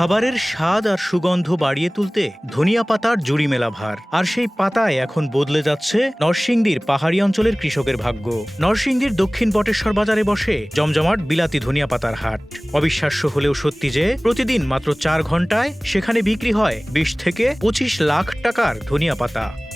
খাবারের স্বাদ আর সুগন্ধ বাড়িয়ে তুলতে ধনিয়া পাতার জুড়ি মেলা ভার আর সেই পাতায় এখন বদলে যাচ্ছে নরসিংদীর পাহাড়ি অঞ্চলের কৃষকের ভাগ্য। নরসিংদীর দক্ষিণ বটেশ্বর বাজারে বসে জমজমাট বিলাতি ধনিয়া পাতার হাট। অবিশ্বাস্য হলেও সত্যি যে, প্রতিদিন মাত্র চার ঘন্টায় সেখানে বিক্রি হয় বিশ থেকে পঁচিশ লাখ টাকার ধনিয়া পাতা।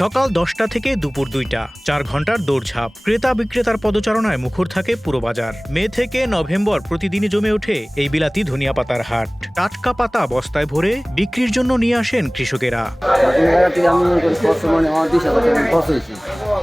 সকাল দশটা থেকে দুপুর দুইটা, চার ঘণ্টার দৌড়ঝাঁপ। ক্রেতা বিক্রেতার পদচারণায় মুখর থাকে পুরো বাজার। মে থেকে নভেম্বর প্রতিদিনই জমে ওঠে এই বিলাতি ধনিয়া পাতার হাট। টাটকা পাতা বস্তায় ভরে বিক্রির জন্য নিয়ে আসেন কৃষকেরা।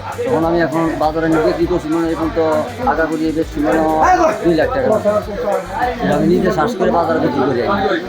করি তখন আমি এখন বাজারে বিক্রি করছি মানে এখন তো আগা করিয়ে বেশি মানে দুই লাখ টাকা আমি নিজে শ্বাস করে বাজারে বিক্রি করি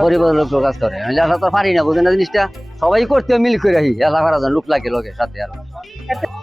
পরিবার লোক প্রকাশ করে। আমি লেখা তো পারি না, বোঝেন না জিনিসটা? সবাই করতে মিল করে আহি। এলাকা রাজা লোক লাগে লোকে সাথে আর।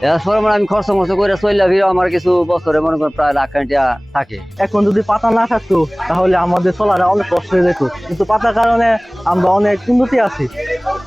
এরপরে মানে আমি খরচ মরচ করে চললে ভিড় আমার কিছু বছরে মনে করেন প্রায় লাখ খান টাকা থাকে। এখন যদি পাতা না থাকতো, তাহলে আমাদের চলাটা অনেক কষ্ট হয়ে যেত। কিন্তু পাতার কারণে আমরা অনেক উন্নতি আছি।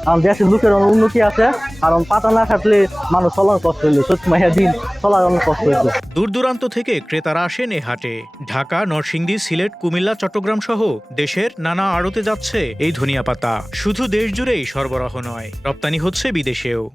আমাদের দেশের লোকের উন্নতি আছে, কারণ পাতা না থাকলে মানুষ চলার কষ্ট হইল। সত্যি মাইয়া, দিন চলার অনেক কষ্ট হইতো দূর দূরান্ত থেকে ক্রেতারা আসেন এ হাটে। ঢাকা, নরসিংদী, সিলেট, কুমিল্লা, চট্টগ্রাম সহ দেশের নানা আড়তে যাচ্ছে এই ধনিয়া পাতা। শুধু দেশ জুড়েই সরবরাহ নয়, রপ্তানি হচ্ছে বিদেশেও।